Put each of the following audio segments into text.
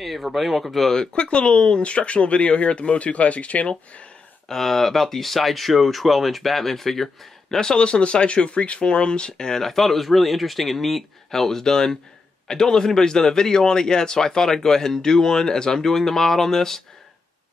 Hey everybody, welcome to a quick little instructional video here at the Motu Classics channel uh, about the Sideshow 12-inch Batman figure. Now I saw this on the Sideshow Freaks forums, and I thought it was really interesting and neat how it was done. I don't know if anybody's done a video on it yet, so I thought I'd go ahead and do one as I'm doing the mod on this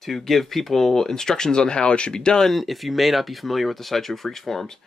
to give people instructions on how it should be done if you may not be familiar with the Sideshow Freaks forums.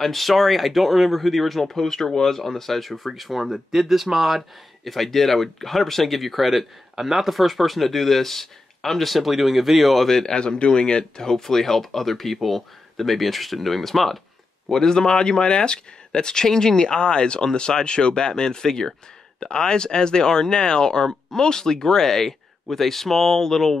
I'm sorry, I don't remember who the original poster was on the Sideshow Freaks forum that did this mod. If I did, I would 100% give you credit. I'm not the first person to do this. I'm just simply doing a video of it as I'm doing it to hopefully help other people that may be interested in doing this mod. What is the mod, you might ask? That's changing the eyes on the Sideshow Batman figure. The eyes as they are now are mostly gray with a small little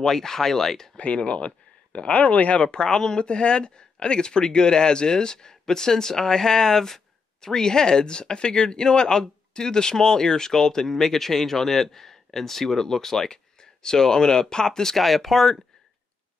white highlight painted on. Now, I don't really have a problem with the head. I think it's pretty good as is. But since I have three heads, I figured, you know what, I'll do the small ear sculpt and make a change on it and see what it looks like. So I'm going to pop this guy apart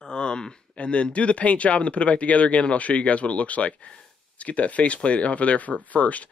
um, and then do the paint job and then put it back together again and I'll show you guys what it looks like. Let's get that faceplate off of there for, first.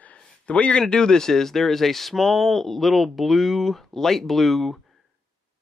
The way you're going to do this is there is a small little blue, light blue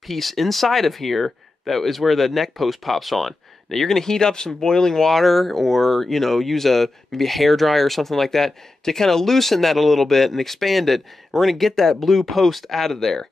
piece inside of here that is where the neck post pops on. Now you're going to heat up some boiling water or, you know, use a maybe a hair dryer or something like that to kind of loosen that a little bit and expand it. And We're going to get that blue post out of there.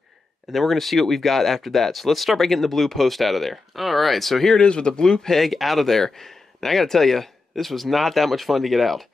And then we're going to see what we've got after that. So let's start by getting the blue post out of there. All right, so here it is with the blue peg out of there. Now I got to tell you, this was not that much fun to get out.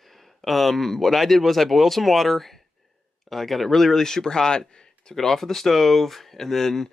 Um, what I did was I boiled some water. I got it really, really super hot. Took it off of the stove and then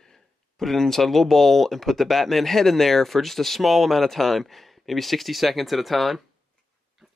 put it inside a little bowl, and put the Batman head in there for just a small amount of time, maybe 60 seconds at a time.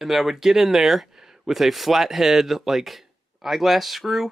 And then I would get in there with a flathead, like eyeglass screw,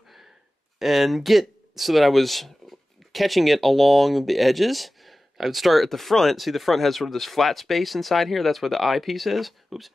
and get so that I was catching it along the edges. I would start at the front. See, the front has sort of this flat space inside here. That's where the eyepiece is. Oops.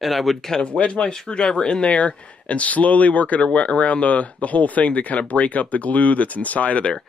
And I would kind of wedge my screwdriver in there and slowly work it around the, the whole thing to kind of break up the glue that's inside of there.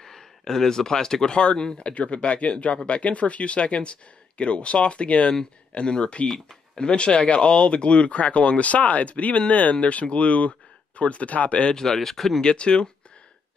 And then as the plastic would harden, I'd drip it back in, drop it back in for a few seconds, get it soft again, and then repeat. And eventually I got all the glue to crack along the sides, but even then there's some glue towards the top edge that I just couldn't get to.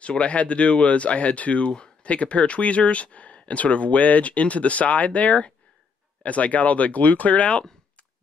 So what I had to do was I had to take a pair of tweezers and sort of wedge into the side there as I got all the glue cleared out.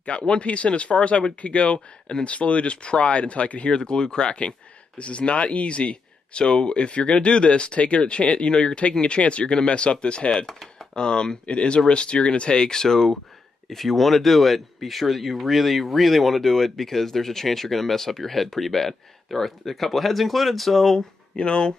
Got one piece in as far as I would, could go, and then slowly just pried until I could hear the glue cracking. This is not easy, so if you're going to do this, take a chance. You know, you're taking a chance that you're going to mess up this head. Um, it is a risk you're going to take. So if you want to do it, be sure that you really, really want to do it because there's a chance you're going to mess up your head pretty bad. There are a couple of heads included, so you know,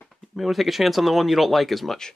you may want to take a chance on the one you don't like as much.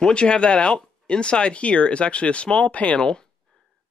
Once you have that out, inside here is actually a small panel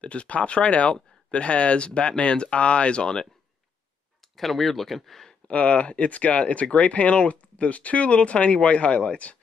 that just pops right out that has Batman's eyes on it. Kind of weird looking. Uh, it's got it's a gray panel with those two little tiny white highlights.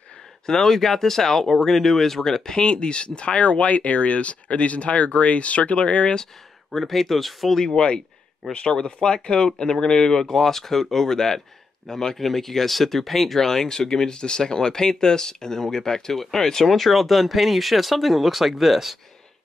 So now we've got this out, what we're going to do is we're going to paint these entire white areas, or these entire gray circular areas, we're going to paint those fully white. We're going to start with a flat coat, and then we're going to do a gloss coat over that. Now I'm not going to make you guys sit through paint drying, so give me just a second while I paint this, and then we'll get back to it. Alright, so once you're all done painting, you should have something that looks like this.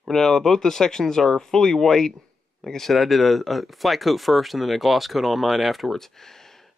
Now both the sections are fully white. Like I said, I did a, a flat coat first, and then a gloss coat on mine afterwards.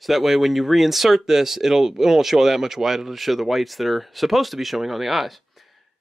So that way when you reinsert this, it'll, it won't show that much white. It'll show the whites that are supposed to be showing on the eyes.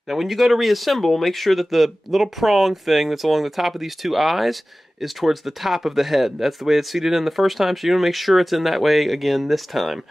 Now when you go to reassemble, make sure that the little prong thing that's along the top of these two eyes is towards the top of the head. That's the way it's seated in the first time, so you want to make sure it's in that way again this time.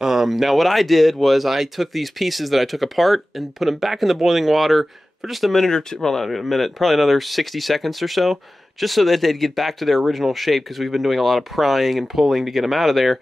Um, now what I did was I took these pieces that I took apart and put them back in the boiling water for just a minute or two, well not a minute, probably another 60 seconds or so, just so that they'd get back to their original shape because we've been doing a lot of prying and pulling to get them out of there.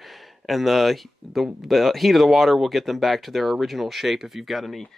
And the, the, the heat of the water will get them back to their original shape if you've got any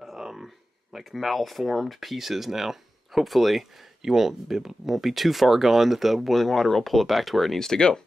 um, like malformed pieces now. Hopefully you won't be, won't be too far gone that the boiling water will pull it back to where it needs to go.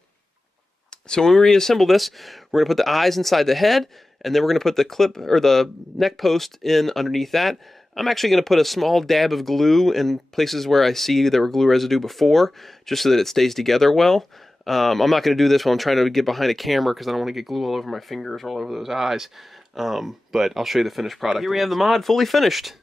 So when we reassemble this, we're going to put the eyes inside the head, and then we're going to put the clip or the neck post in underneath that. I'm actually going to put a small dab of glue in places where I see there were glue residue before, just so that it stays together well. Um, I'm not going to do this while I'm trying to get behind a camera because I don't want to get glue all over my fingers or all over those eyes. Um, but I'll show you the finished product. Here we have the mod fully finished.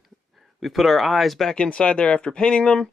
We've put our eyes back inside there after painting them.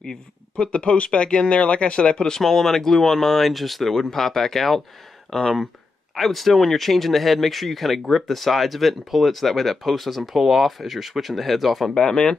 We've put the post back in there. Like I said, I put a small amount of glue on mine just so that it wouldn't pop back out. Um, I would still, when you're changing the head, make sure you kind of grip the sides of it and pull it so that way that post doesn't pull off as you're switching the heads off on Batman.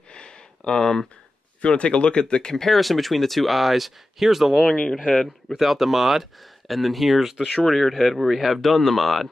Um, if you want to take a look at the comparison between the two eyes, here's the long-eared head without the mod, and then here's the short-eared head where we have done the mod.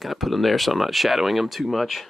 Gotta put them there so I'm not shadowing them too much.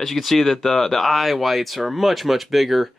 As you can see that the, the eye whites are much, much bigger.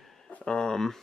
Um,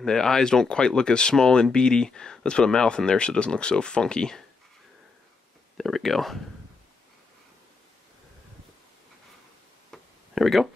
and the eyes don't quite look as small and beady. Let's put a mouth in there so it doesn't look so funky. There we go. There we go.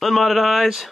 Unmodded eyes,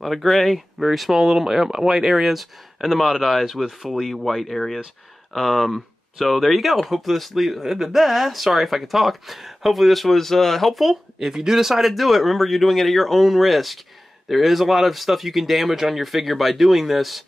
a lot of gray, very small little uh, white areas, and the modded eyes with fully white areas. Um, so there you go. Hopefully this, sorry if I could talk. Hopefully this was uh, helpful. If you do decide to do it, remember you're doing it at your own risk. There is a lot of stuff you can damage on your figure by doing this.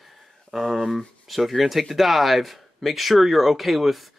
Um, so if you're going to take the dive, make sure you're okay with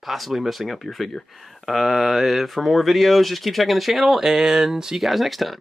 possibly messing up your figure. Uh, for more videos, just keep checking the channel and see you guys next time.